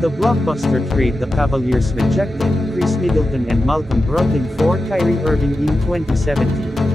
The blockbuster trade the Cavaliers rejected, Chris Middleton and Malcolm Brogdon for Kyrie Irving in 2017.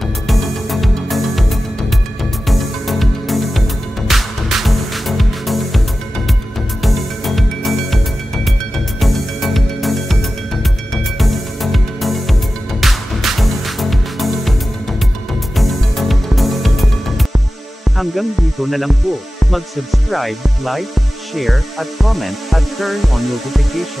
Hanggang dito na lang po. Mag-subscribe, like, share, at comment, at turn on notification.